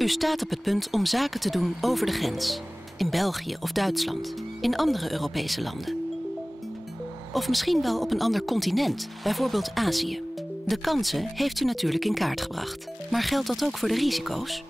U staat op het punt om zaken te doen over de grens. In België of Duitsland. In andere Europese landen. Of misschien wel op een ander continent, bijvoorbeeld Azië. De kansen heeft u natuurlijk in kaart gebracht. Maar geldt dat ook voor de risico's?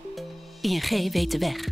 ING weet de weg.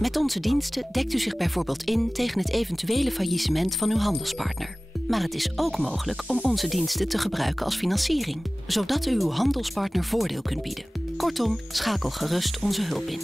Met onze diensten dekt u zich bijvoorbeeld in tegen het eventuele faillissement van uw handelspartner. Maar het is ook mogelijk om onze diensten te gebruiken als financiering, zodat u uw handelspartner voordeel kunt bieden. Kortom, schakel gerust onze hulp in.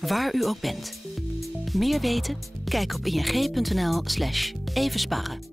Waar u ook bent. Meer weten? Kijk op ing.nl/slash even sparren.